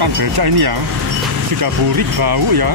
tukang beca ini ya sudah burik bau ya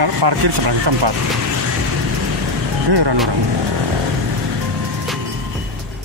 nah, parkir sebagai tempat heran orang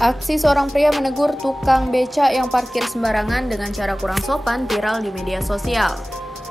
Aksi seorang pria menegur tukang beca yang parkir sembarangan dengan cara kurang sopan viral di media sosial.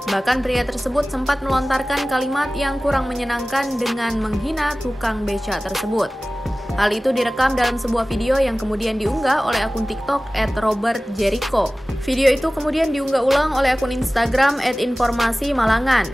Bahkan pria tersebut sempat melontarkan kalimat yang kurang menyenangkan dengan menghina tukang beca tersebut. Hal itu direkam dalam sebuah video yang kemudian diunggah oleh akun TikTok @robertjericho. Video itu kemudian diunggah ulang oleh akun Instagram @informasimalangan.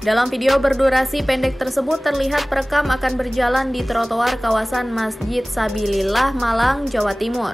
Dalam video berdurasi pendek tersebut terlihat perekam akan berjalan di trotoar kawasan Masjid Sabilillah Malang, Jawa Timur.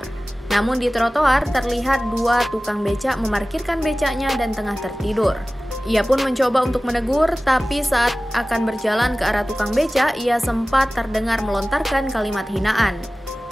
Namun di trotoar terlihat dua tukang becak memarkirkan becaknya dan tengah tertidur. Ia pun mencoba untuk menegur, tapi saat akan berjalan ke arah tukang becak, ia sempat terdengar melontarkan kalimat hinaan.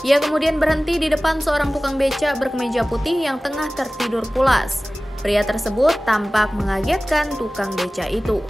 Ia kemudian berhenti di depan seorang tukang becak berkemeja putih yang tengah tertidur pulas. Pria tersebut tampak mengagetkan tukang becak itu.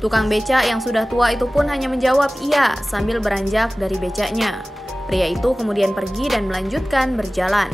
Tukang becak yang sudah tua itu pun hanya menjawab iya sambil beranjak dari becaknya. Pria itu kemudian pergi dan melanjutkan berjalan.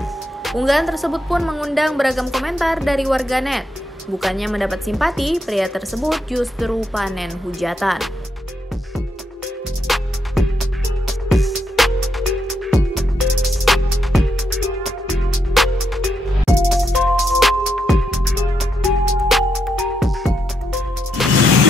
Unggahan tersebut pun mengundang beragam komentar dari warganet. Bukannya mendapat simpati, pria tersebut justru panen hujatan.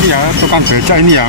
ini ya tukang beca ini ya.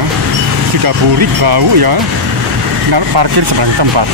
Sudah burik bau ya. Parkir sebagai tempat.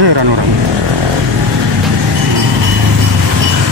Heran orang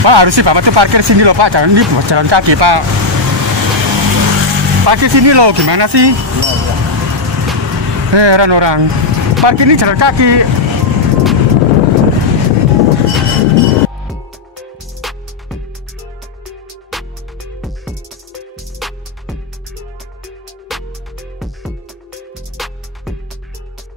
Pak harus sih Bapak tuh parkir sini loh Pak. Jangan di jalan kaki Pak. Parkir sini loh gimana sih? Heran orang. Parkir ini jalan kaki